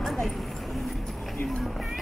地板。